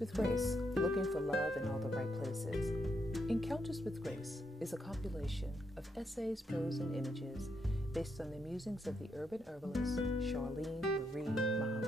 with Grace Looking for Love in All the Right Places. Encounters with Grace is a compilation of essays, prose, and images based on the musings of the urban herbalist Charlene Marie Muhammad.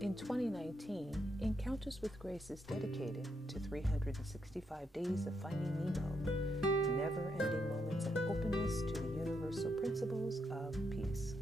In 2019, Encounters with Grace is dedicated to 365 days of finding Nemo, never ending moments of openness to the universal principles of peace.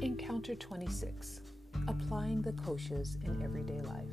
Encounter 26 Applying the koshas in everyday life.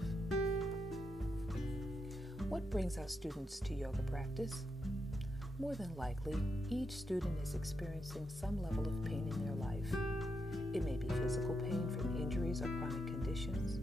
What brings our students to yoga practice? More than likely, each student is experiencing some level of pain in their life. It may be physical pain from injuries or chronic conditions,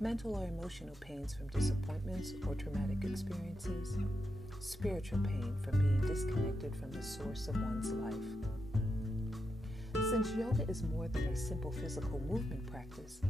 mental or emotional pains from disappointments or traumatic experiences, spiritual pain from being disconnected from the source of one's life. Since yoga is more than a simple physical movement practice,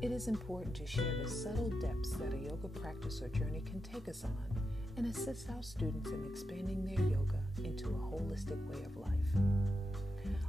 it is important to share the subtle depths that a yoga practice or journey can take us on and assist our students in expanding their yoga into a holistic way of life.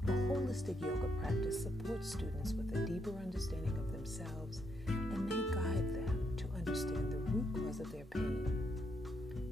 A holistic yoga practice supports students with a deeper understanding of themselves and may guide them to understand the root cause of their pain.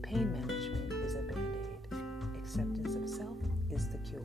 Pain management is a band aid, acceptance of self is the cure.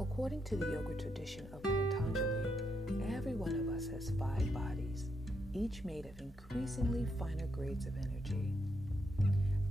According to the yoga tradition of Patanjali, every one of us has five bodies, each made of increasingly finer grades of energy.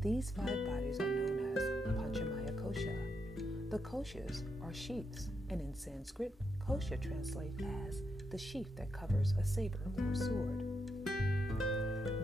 These five bodies are known as Panchamaya Kosha. The koshas are sheaths, and in Sanskrit, kosha translates as the sheath that covers a saber or sword.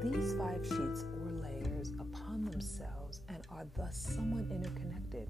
These five sheaths or layers upon themselves and are thus somewhat interconnected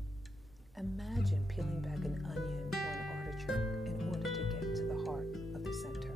Imagine peeling back an onion or an artichoke in order to get to the heart of the center.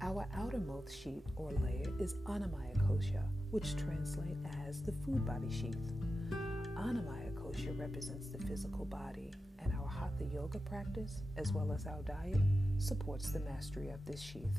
Our outermost sheath or layer is Annamaya Kosha, which translates as the food body sheath. Annamaya Kosha represents the physical body, and our Hatha yoga practice, as well as our diet, supports the mastery of this sheath.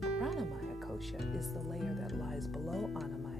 Pranamaya Kosha is the layer that lies below Annamaya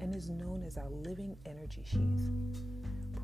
and is known as our living energy sheath.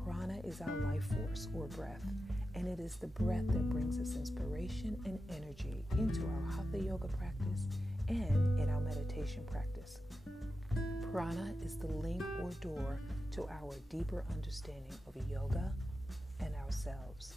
Prana is our life force or breath, and it is the breath that brings us inspiration and energy into our hatha yoga practice and in our meditation practice. Prana is the link or door to our deeper understanding of yoga and ourselves.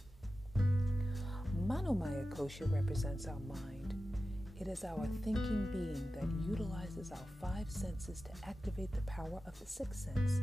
Manomaya kosha represents our mind it is our thinking being that utilizes our five senses to activate the power of the sixth sense.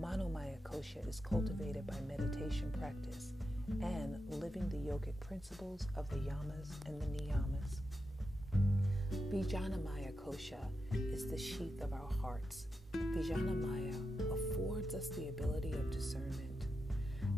Manomaya kosha is cultivated by meditation practice and living the yogic principles of the yamas and the niyamas. Vijnanamaya kosha is the sheath of our hearts. Vijnanamaya affords us the ability of discernment.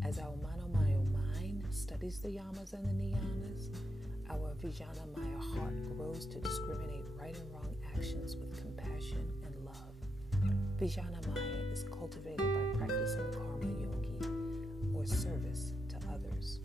As our Manomaya mind studies the yamas and the niyamas, our Vijnanamaya heart grows to discriminate right and wrong actions with compassion and love. Vijnanamaya is cultivated by practicing karma yogi or service to others.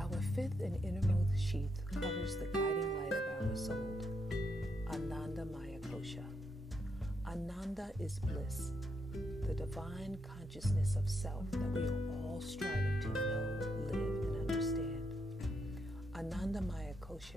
Our fifth and innermost sheath covers the guiding light of our soul, Ananda Maya Kosha. Ananda is bliss, the divine consciousness of self that we are all striving to know,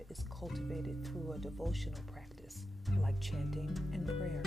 Is cultivated through a devotional practice like chanting and prayer.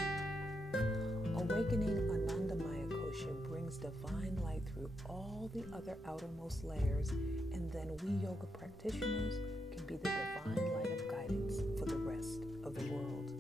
Awakening Anandamaya Kosha brings divine light through all the other outermost layers, and then we yoga practitioners can be the divine light of guidance for the rest of the world.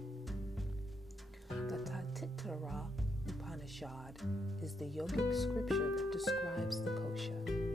The Taittiriya Upanishad is the yogic scripture that describes the kosha.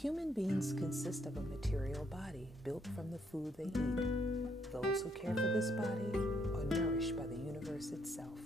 Human beings consist of a material body built from the food they eat. Those who care for this body are nourished by the universe itself.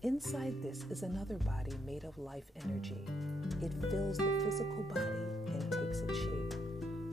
Inside this is another body made of life energy. It fills the physical body and takes its shape.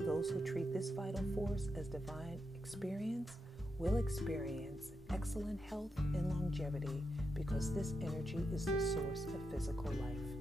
Those who treat this vital force as divine experience will experience excellent health and longevity because this energy is the source of physical life.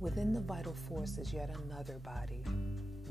Within the vital force is yet another body,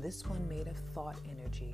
this one made of thought energy.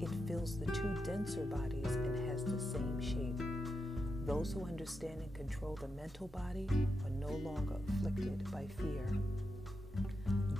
It fills the two denser bodies and has the same shape. Those who understand and control the mental body are no longer afflicted by fear.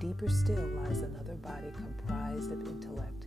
Deeper still lies another body comprised of intellect.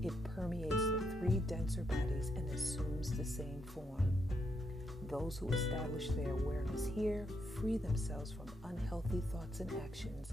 It permeates the three denser bodies and assumes the same form. Those who establish their awareness here free themselves from unhealthy thoughts and actions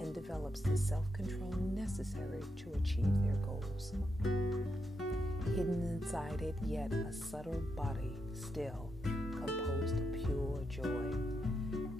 and develops the self control necessary to achieve their goals. Hidden inside it, yet a subtle body still composed of pure joy.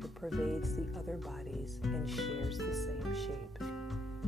It pervades the other bodies and shares the same shape.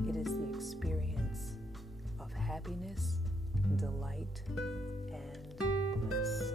It is the experience of happiness, delight, and bliss.